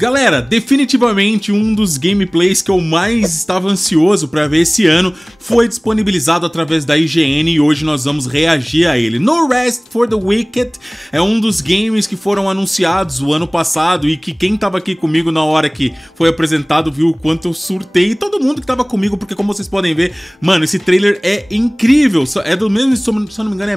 Galera, definitivamente um dos gameplays que eu mais estava ansioso para ver esse ano foi disponibilizado através da IGN e hoje nós vamos reagir a ele. No Rest for the Wicked é um dos games que foram anunciados o ano passado e que quem tava aqui comigo na hora que foi apresentado viu o quanto eu surtei e todo mundo que tava comigo, porque como vocês podem ver, mano, esse trailer é incrível, é do mesmo, se eu não me engano é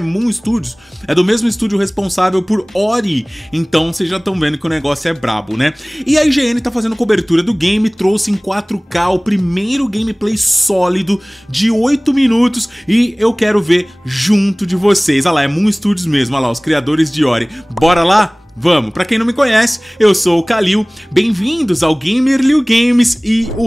Moon Studios, é do mesmo estúdio responsável por Ori, então vocês já estão vendo que o negócio é brabo, né? E e a IGN tá fazendo cobertura do game, trouxe em 4K o primeiro gameplay sólido de 8 minutos e eu quero ver junto de vocês. Olha lá, é Moon Studios mesmo, olha lá, os criadores de Ori. Bora lá? Vamos! Pra quem não me conhece, eu sou o Kalil, bem-vindos ao Gamer Liu Games e o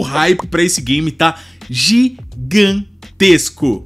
hype pra esse game tá gigantesco.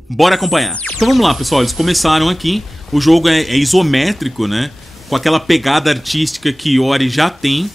Bora acompanhar. Então vamos lá, pessoal, eles começaram aqui, o jogo é, é isométrico, né? Com aquela pegada artística que Ori já tem.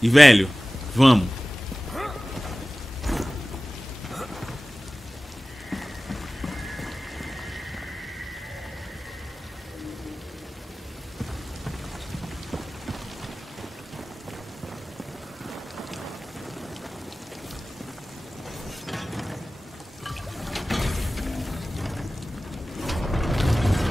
E, velho, vamos.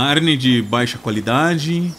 Carne de baixa qualidade.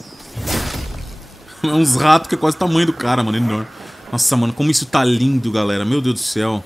É uns ratos que é quase o tamanho do cara, mano. Enorme. Nossa, mano, como isso tá lindo, galera. Meu Deus do céu.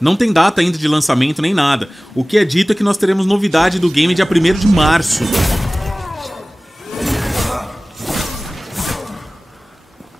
Não tem data ainda de lançamento nem nada. O que é dito é que nós teremos novidade do game dia 1 de março.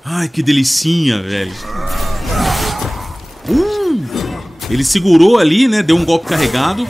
Ai, que delicinha, velho. Uh, ele segurou ali, né? Deu um golpe carregado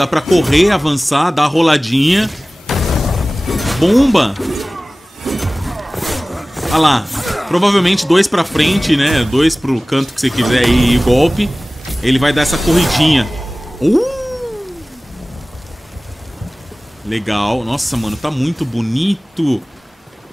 dá pra correr, avançar, dar roladinha. Bomba! Olha lá. Provavelmente dois pra frente, né? Dois pro canto que você quiser e golpe. Ele vai dar essa corridinha. Uh! Legal. Nossa, mano, tá muito bonito.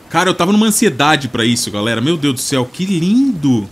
Cara, eu tava numa ansiedade pra isso, galera. Meu Deus do céu, que lindo.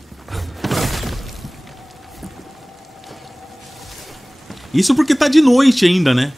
Isso porque tá de noite ainda, né?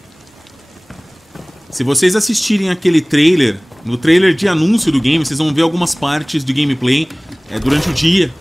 Se vocês assistirem aquele trailer, no trailer de anúncio do game, vocês vão ver algumas partes do gameplay é, durante o dia.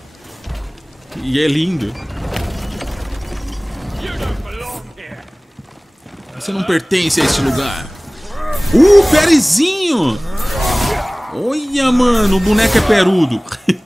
E é lindo. Você não pertence a este lugar. Uh, Perizinho! Olha, mano, o boneco é perudo.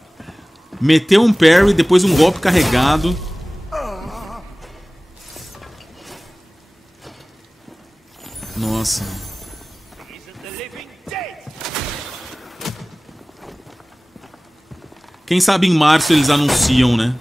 Meteu um parry, depois um golpe carregado. Nossa. Quem sabe em março eles anunciam, né?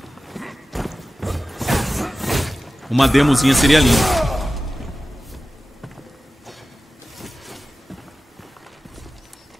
Uma demozinha seria linda.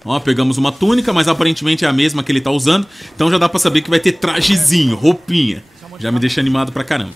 Ó, pegamos uma túnica, mas aparentemente é a mesma que ele tá usando. Então já dá pra saber que vai ter trajezinho, roupinha. Já me deixa animado pra caramba.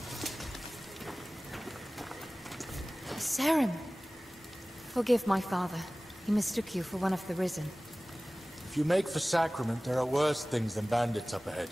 Forgive my father. He mistook you for one of the risen. If you make for Sacrament, there are worse things than bandits up ahead.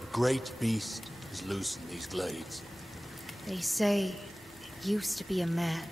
A great beast is loose in these glades. They say it used to be a man.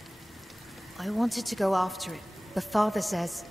I wanted to go after it, but father says...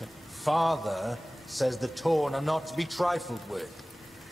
The father says the Torn are not to be trifled with.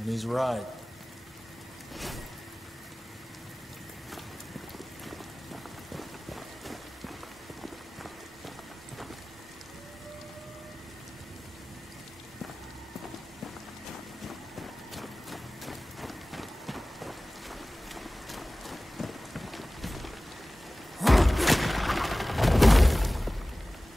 And he's right.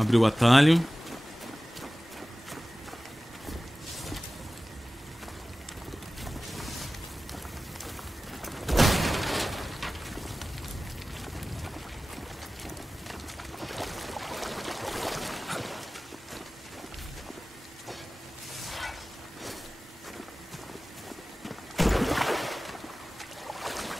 Abriu o atalho.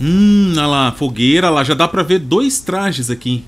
Hum, olha lá, fogueira lá. Já dá pra ver dois trajes aqui.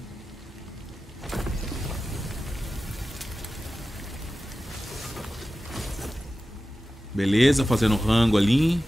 Beleza, fazendo rango ali.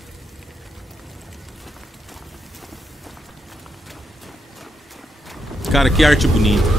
Cara, que arte bonita.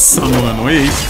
Nossa, mano, isso.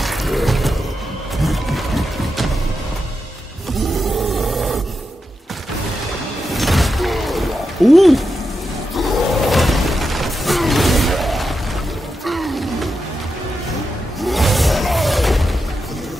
Uh!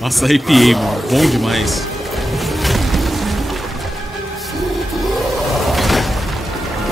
Nossa, arrepiei, mano. Bom demais.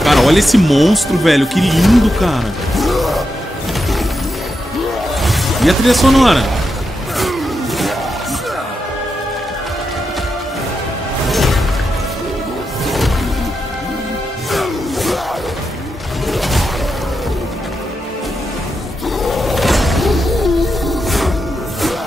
Cara, olha esse monstro, velho. Que lindo, cara. E a trilha sonora?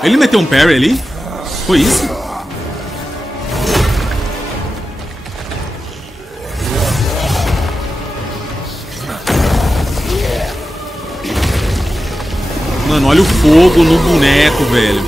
Ele meteu um parry ali? Foi isso? Olha o fogo no boneco, velho.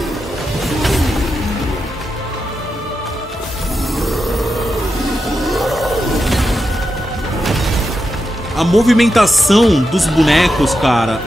A movimentação dos bonecos, cara.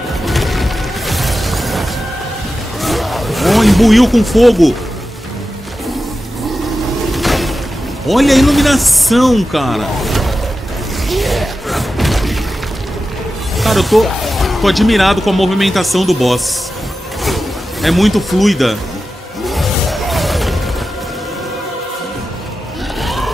Oh, imbuiu com fogo. Olha a iluminação, cara. Cara, eu tô Tô admirado com a movimentação do boss. É muito fluida.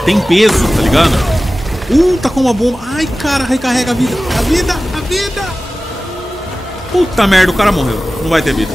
Tem peso, tá ligado? Uh, tá com uma bomba. Ai, cara, recarrega a vida. A vida, a vida. Puta merda, o cara morreu. Não vai ter vida.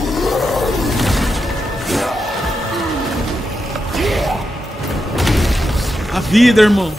A vida, irmão.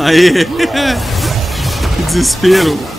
Aê. que desespero.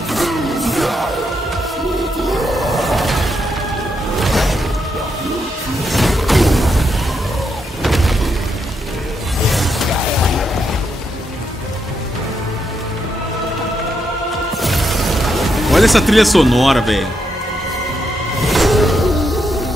Olha essa trilha sonora, velho.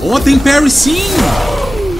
Oh, tem Perry sim!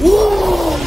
Uh!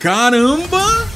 Caramba!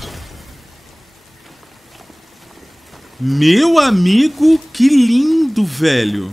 Meu amigo, que lindo, velho.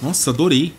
Nossa, adorei.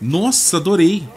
Nossa, adorei.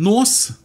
Nossa!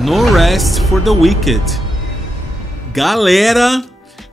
No Rest for the Wicked. Galera,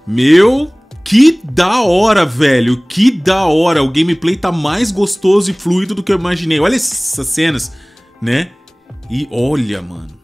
meu, que da hora, velho. Que da hora. O gameplay tá mais gostoso e fluido do que eu imaginei. Olha essas cenas, né? E olha, mano.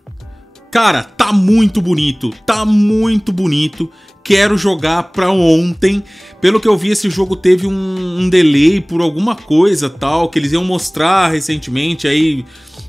Cara, tá muito bonito. Tá muito bonito quero jogar pra ontem. Pelo que eu vi, esse jogo teve um, um delay por alguma coisa tal, que eles iam mostrar recentemente, aí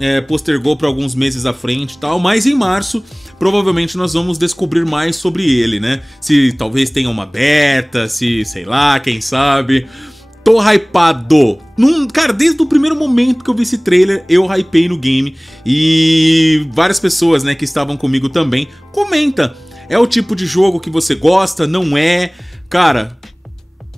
é, postergou para alguns meses à frente tal, mas em março provavelmente nós vamos descobrir mais sobre ele, né? Se talvez tenha uma beta, se sei lá, quem sabe. Tô hypado. Num, cara, desde o primeiro momento que eu vi esse trailer, eu hypei no game. E várias pessoas, né, que estavam comigo também, comenta é o tipo de jogo que você gosta? Não é? Cara,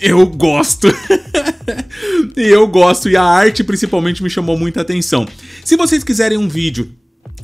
eu gosto. eu gosto e a arte principalmente me chamou muita atenção. Se vocês quiserem um vídeo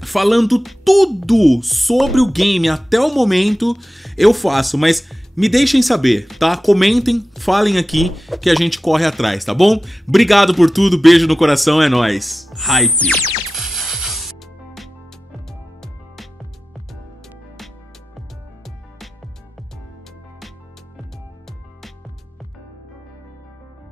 falando tudo sobre o game até o momento, eu faço, mas me deixem saber, tá? Comentem, falem aqui que a gente corre atrás, tá bom? Obrigado por tudo, beijo no coração, é nóis. Hype!